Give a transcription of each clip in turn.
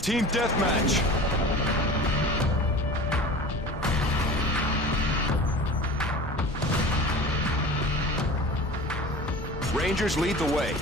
Team deathmatch. Rangers lead the way.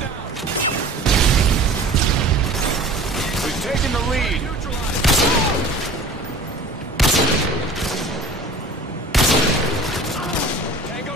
Down. We've taken the lead. Tango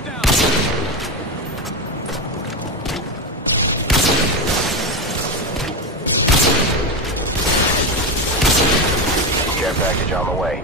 package on the way.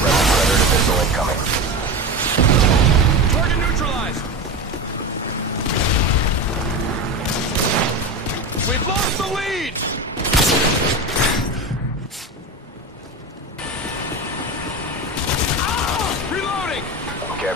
Friendly Predator missile incoming.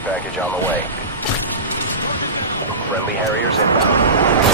Package on the way. Friendly Harriers inbound.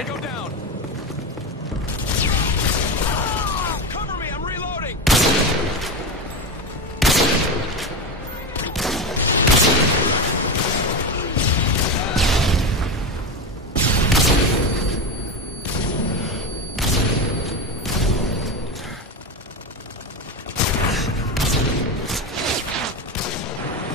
Spotted. Down.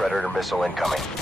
Predator missile incoming. Lost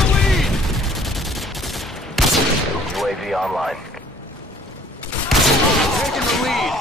the lead. UAV online. Taking the lead.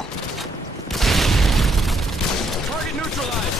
Target neutralized.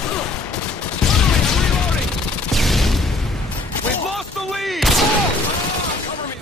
Cover me, I'm reloading. We've lost the lead. Cover me,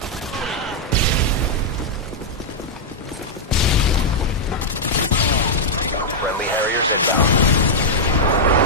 Friendly Harriers inbound.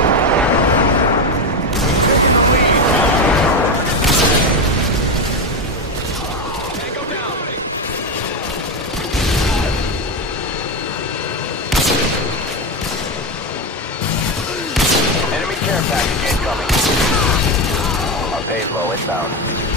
A payload inbound.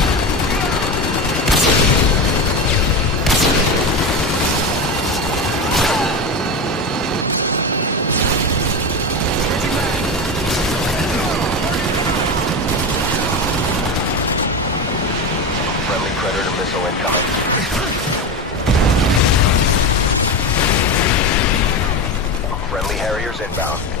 inbound.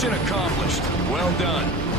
Mission accomplished. Well done.